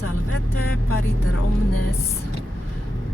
Salvete pariter omnes.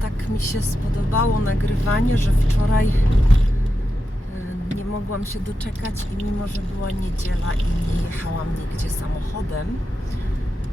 Tak mi się spodobało nagrywanie, że wczoraj e, nie mogłam się doczekać i mimo, że była niedziela i nie jechałam nigdzie samochodem,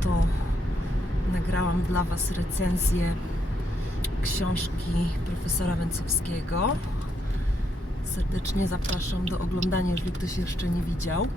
to nagrałam dla Was recenzję książki profesora Węcowskiego. Serdecznie zapraszam do oglądania, jeżeli ktoś jeszcze nie widział.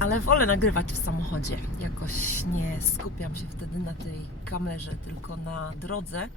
Ale wolę nagrywać w samochodzie. Jakoś nie skupiam się wtedy na tej kamerze, tylko na drodze.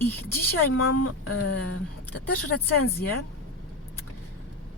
I dzisiaj mam e, te, też recenzję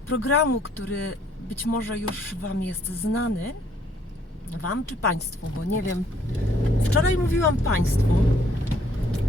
programu, który być może już Wam jest znany. Wam czy Państwu, bo nie wiem. Wczoraj mówiłam Państwu,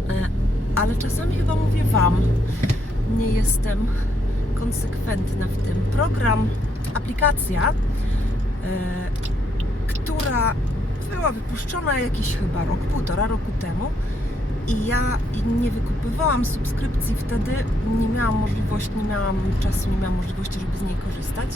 e, ale czasami chyba mówię Wam. Nie jestem konsekwentna w tym. Program, aplikacja, która była wypuszczona jakiś chyba rok, półtora roku temu i ja nie wykupywałam subskrypcji wtedy, nie miałam możliwości, nie miałam czasu, nie miałam możliwości, żeby z niej korzystać,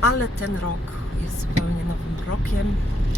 ale ten rok jest zupełnie nowym rokiem,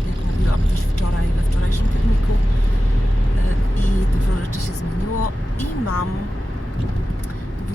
jak mówiłam też wczoraj we wczorajszym filmiku e, i dużo rzeczy się zmieniło i mam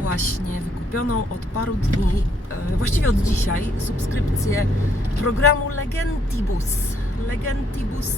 właśnie wykupioną od paru dni, e, właściwie od dzisiaj, subskrypcję programu Legentibus. Legentibus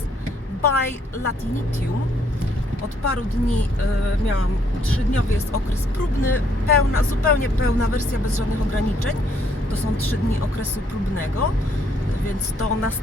by Latinitium. Od paru dni e, miałam trzydniowy jest okres próbny, pełna, zupełnie pełna wersja bez żadnych ograniczeń. To są trzy dni okresu próbnego, więc to na 100%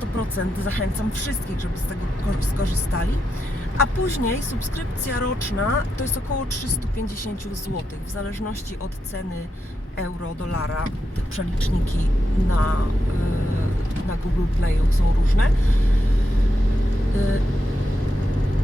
zachęcam wszystkich, żeby z tego kor- skorzystali. A później subskrypcja roczna to jest około 350 zł, w zależności od ceny euro, dolara. Te przeliczniki na, y, na Google Playu są różne. Y,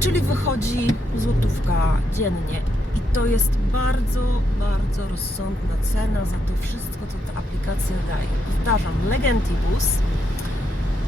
Czyli wychodzi złotówka dziennie. I to jest bardzo, bardzo rozsądna cena za to wszystko, co ta aplikacja daje. Powtarzam, Legentibus.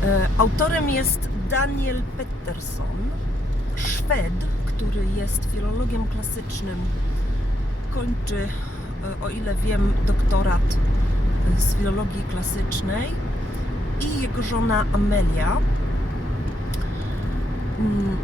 E, Autorem jest Daniel Pettersson, Szwed, który jest filologiem klasycznym. Kończy, e, o ile wiem, doktorat z filologii klasycznej i jego żona Amelia. Mm,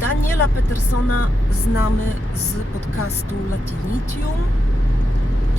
Daniela Petersona znamy z podcastu Latinitium.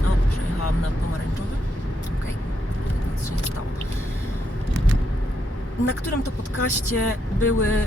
O, przejechałam na pomarańczowym. Okej, nic się nie stało. Na którym to podcaście były,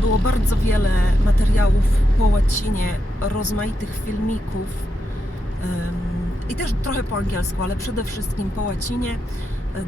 było bardzo wiele materiałów po łacinie, rozmaitych filmików ym, i też trochę po angielsku, ale przede wszystkim po łacinie.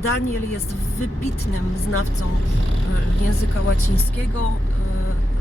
Daniel jest wybitnym znawcą y, języka łacińskiego,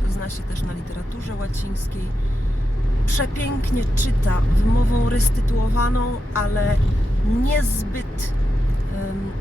y, zna się też na literaturze łacińskiej. Przepięknie czyta wymową restytuowaną, ale niezbyt,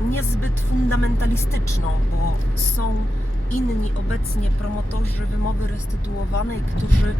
niezbyt fundamentalistyczną, bo są inni obecnie promotorzy wymowy restytuowanej, którzy y,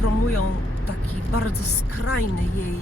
promują taki bardzo skrajny jej,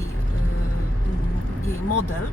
y, jej model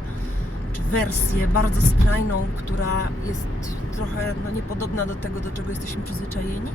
czy wersję bardzo skrajną, która jest trochę no, niepodobna do tego, do czego jesteśmy przyzwyczajeni.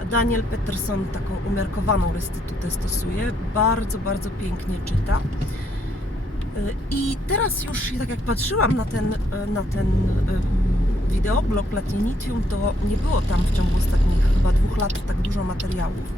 A Daniel Peterson taką umiarkowaną restytutę stosuje. Bardzo, bardzo pięknie czyta. Y, I teraz już, tak jak patrzyłam na ten, na ten wideoblog Latinitium, to nie było tam w ciągu ostatnich chyba dwóch lat tak dużo materiałów.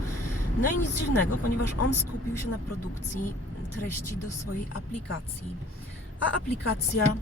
No i nic dziwnego, ponieważ on skupił się na produkcji treści do swojej aplikacji a aplikacja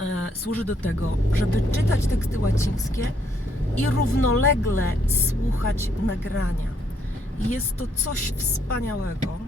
e, służy do tego, żeby czytać teksty łacińskie i równolegle słuchać nagrania. Jest to coś wspaniałego.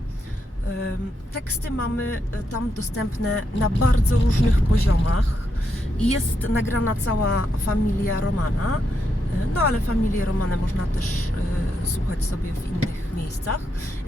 Em, Teksty mamy e, tam dostępne na bardzo różnych poziomach. Jest nagrana cała familia Romana, no ale familię Romanę można też e, słuchać sobie w innych miejscach.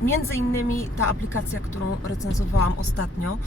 Między innymi ta aplikacja, którą recenzowałam ostatnio,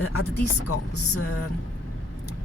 e, Ad Disco z,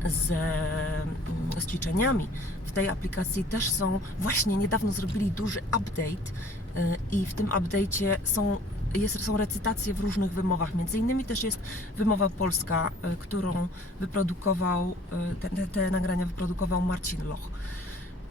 z, mm, z ćwiczeniami. W tej aplikacji też są, właśnie niedawno zrobili duży update e, i w tym update'cie są jest, są recytacje w różnych wymowach. Między innymi też jest wymowa polska, e, którą wyprodukował, e, te, te, te nagrania wyprodukował Marcin Loch.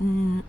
Mm,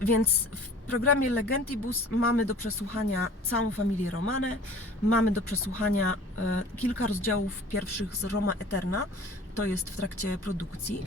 Więc w programie Legentibus mamy do przesłuchania całą familię Romanę, mamy do przesłuchania e, kilka rozdziałów pierwszych z Roma Eterna, to jest w trakcie produkcji.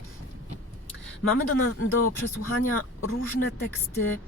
Mamy do, do przesłuchania różne teksty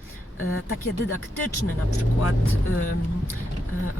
takie dydaktyczne, na przykład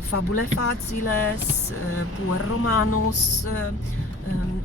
Fabule Faciles, e, Puer Romanus, e,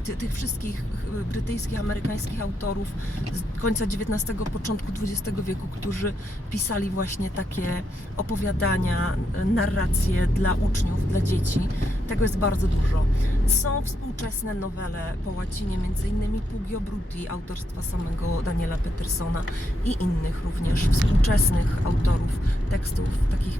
ty, tych wszystkich brytyjskich, amerykańskich autorów z końca XIX, początku XX wieku, którzy pisali właśnie takie opowiadania, narracje dla uczniów, dla dzieci. Tego jest bardzo dużo. Są współczesne nowele po łacinie, m.in. Pugio Bruti autorstwa samego Daniela Petersona i innych również współczesnych autorów tekstów takich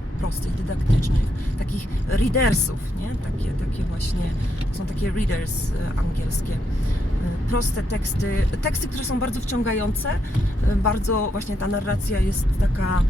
prostych, dydaktycznych, takich readersów, nie? Takie, takie właśnie, są takie readers angielskie. E, Proste teksty, teksty, które są bardzo wciągające, e, bardzo właśnie ta narracja jest taka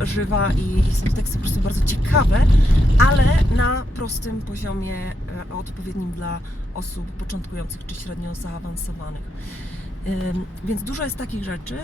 e, żywa i są teksty po prostu bardzo ciekawe, ale na prostym poziomie odpowiednim dla osób początkujących czy średnio zaawansowanych. Więc dużo jest takich rzeczy.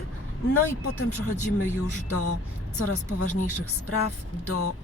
No i potem przechodzimy już do coraz poważniejszych spraw, do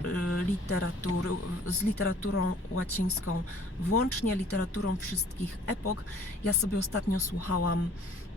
y, literatury, z literaturą łacińską, włącznie literaturą wszystkich epok. Ja sobie ostatnio słuchałam,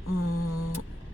mm,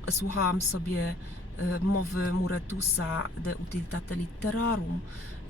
słuchałam sobie y, mowy Muretusa de Utilitate Literarum,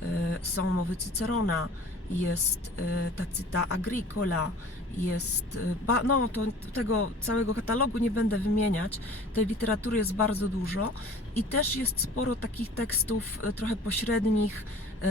y, są mowy Cycerona, jest Tacita Agricola, jest, ba, no to tego całego katalogu nie będę wymieniać, tej literatury jest bardzo dużo i też jest sporo takich tekstów y, trochę pośrednich,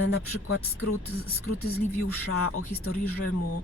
na przykład skrót, skróty z Liwiusza o historii Rzymu,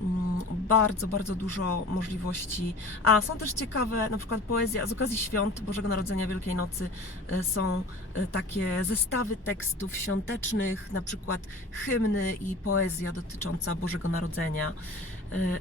Mm, bardzo, bardzo dużo możliwości. A są też ciekawe, na przykład poezja z okazji świąt Bożego Narodzenia Wielkiej Nocy y, są y, takie zestawy tekstów świątecznych, na przykład hymny i poezja dotycząca Bożego Narodzenia.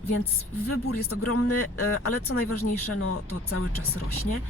Więc wybór jest ogromny, ale co najważniejsze, no to cały czas rośnie.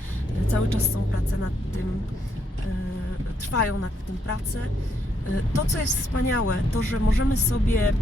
Cały czas są prace nad tym, trwają nad tym prace. Y, To, co jest wspaniałe, to, że możemy sobie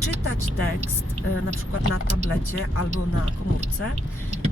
czytać tekst, y, na przykład na tablecie albo na komórce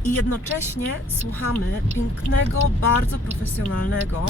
i jednocześnie słuchamy pięknego, bardzo profesjonalnego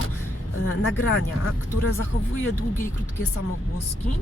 y, nagrania, które zachowuje długie i krótkie samogłoski,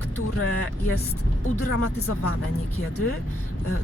które jest udramatyzowane niekiedy. Y,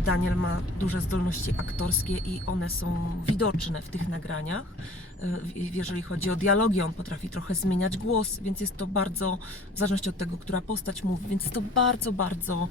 Daniel ma duże zdolności aktorskie i one są widoczne w tych nagraniach. Y, Jeżeli chodzi o dialogi, on potrafi trochę zmieniać głos, więc jest to bardzo, w zależności od tego, która postać mówi, więc jest to bardzo, bardzo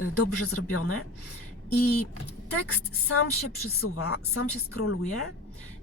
y, dobrze zrobione. I tekst sam się przysuwa, sam się skroluje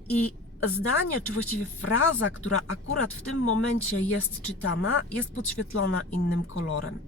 i zdanie, czy właściwie fraza, która akurat w tym momencie jest czytana, jest podświetlona innym kolorem.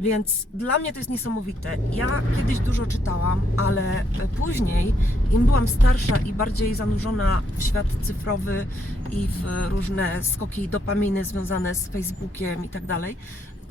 Więc dla mnie to jest niesamowite. Ja kiedyś dużo czytałam, ale e, później, im byłam starsza i bardziej zanurzona w świat cyfrowy i w różne skoki dopaminy związane z Facebookiem i tak dalej,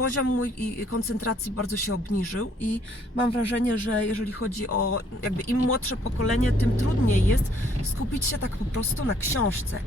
poziom mój koncentracji bardzo się obniżył i mam wrażenie, że jeżeli chodzi o jakby im młodsze pokolenie, tym trudniej jest skupić się tak po prostu na książce.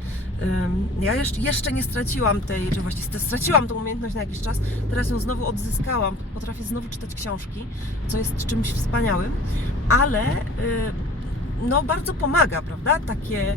Ja jeszcze, nie straciłam tej, czy właściwie straciłam tą umiejętność na jakiś czas, teraz ją znowu odzyskałam, potrafię znowu czytać książki, co jest czymś wspaniałym, ale y, no bardzo pomaga, prawda? Takie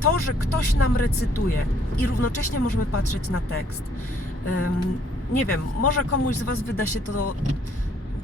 to, że ktoś nam recytuje i równocześnie możemy patrzeć na tekst. Nie wiem, może komuś z Was wyda się to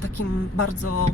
takim bardzo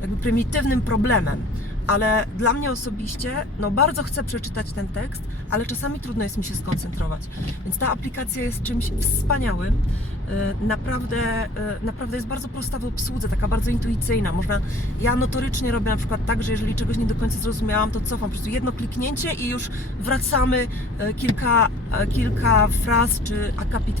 jakby prymitywnym problemem, ale dla mnie osobiście, no bardzo chcę przeczytać ten tekst, ale czasami trudno jest mi się skoncentrować. Więc ta aplikacja jest czymś wspaniałym. Yy, Naprawdę, yy, naprawdę jest bardzo prosta w obsłudze, taka bardzo intuicyjna. Można, ja notorycznie robię na przykład tak, że jeżeli czegoś nie do końca zrozumiałam, to cofam po prostu jedno kliknięcie i już wracamy yy, kilka, kilka fraz czy akapit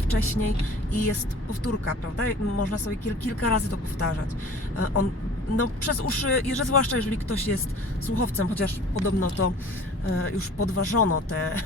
wcześniej i jest powtórka, prawda? Można sobie kil, kilka razy to powtarzać. Yy, On no, przez uszy, zwłaszcza jeżeli ktoś jest słuchowcem, chociaż podobno to e, już podważono te,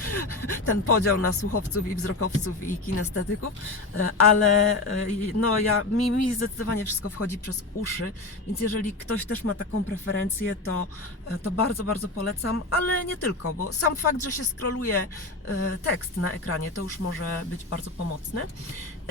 ten podział na słuchowców i wzrokowców i kinestetyków, e, ale e, no, ja, mi, mi zdecydowanie wszystko wchodzi przez uszy, więc jeżeli ktoś też ma taką preferencję, to, e, to bardzo, bardzo polecam, ale nie tylko, bo sam fakt, że się skroluje e, tekst na ekranie, to już może być bardzo pomocne.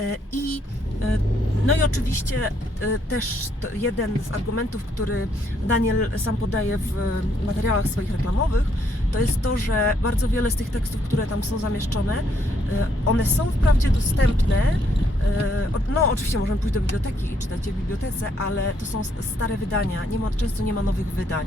E, I, e, no i oczywiście e, też jeden z argumentów, który Daniel sam podaje w materiałach swoich reklamowych, to jest to, że bardzo wiele z tych tekstów, które tam są zamieszczone, e, one są wprawdzie dostępne. e, No, oczywiście możemy pójść do biblioteki i czytać je w bibliotece, ale to są stare wydania. Nie ma, często nie ma nowych wydań.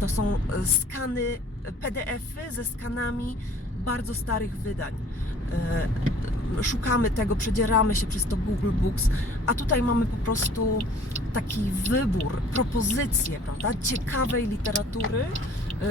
To są e, skany, PDF-y ze skanami bardzo starych wydań. Szukamy tego, przedzieramy się przez to Google Books, a tutaj mamy po prostu taki wybór, propozycje, prawda, ciekawej literatury,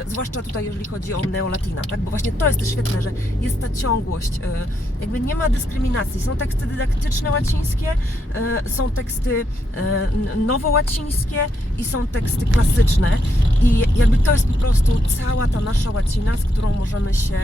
zwłaszcza tutaj, jeżeli chodzi o neolatina, tak, bo właśnie to jest też świetne, że jest ta ciągłość, e, jakby nie ma dyskryminacji, są teksty dydaktyczne łacińskie, e, są teksty e, nowołacińskie i są teksty klasyczne. I jakby to jest po prostu cała ta nasza łacina, z którą możemy się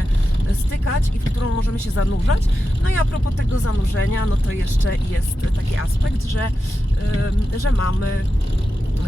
e, stykać i w którą możemy się zanurzać. No i a propos tego zanurzenia, no to jeszcze jest taki aspekt, że, że mamy,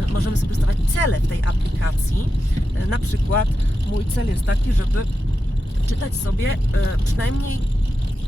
możemy sobie ustawiać cele w tej aplikacji. E, Na przykład mój cel jest taki, żeby czytać sobie e, przynajmniej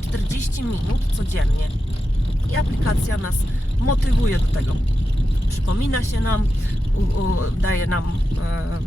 40 minut codziennie. I aplikacja nas motywuje do tego. Przypomina się nam, daje nam, e,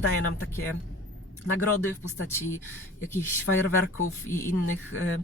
daje nam takie nagrody w postaci jakichś fajerwerków i innych. e,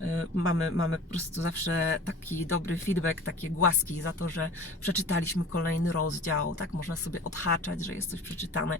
e, Mamy, mamy po prostu zawsze taki dobry feedback, takie głaski za to, że przeczytaliśmy kolejny rozdział. Tak można sobie odhaczać, że jest coś przeczytane.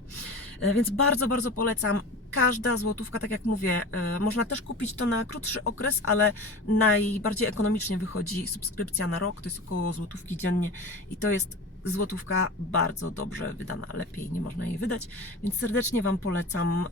E, Więc bardzo, bardzo polecam. Każda złotówka, tak jak mówię, można też kupić to na krótszy okres, ale najbardziej ekonomicznie wychodzi subskrypcja na rok, to jest około złotówki dziennie i to jest złotówka bardzo dobrze wydana, lepiej nie można jej wydać, więc serdecznie Wam polecam,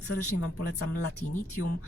serdecznie Wam polecam Latinitium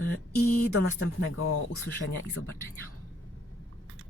e, i do następnego usłyszenia i zobaczenia.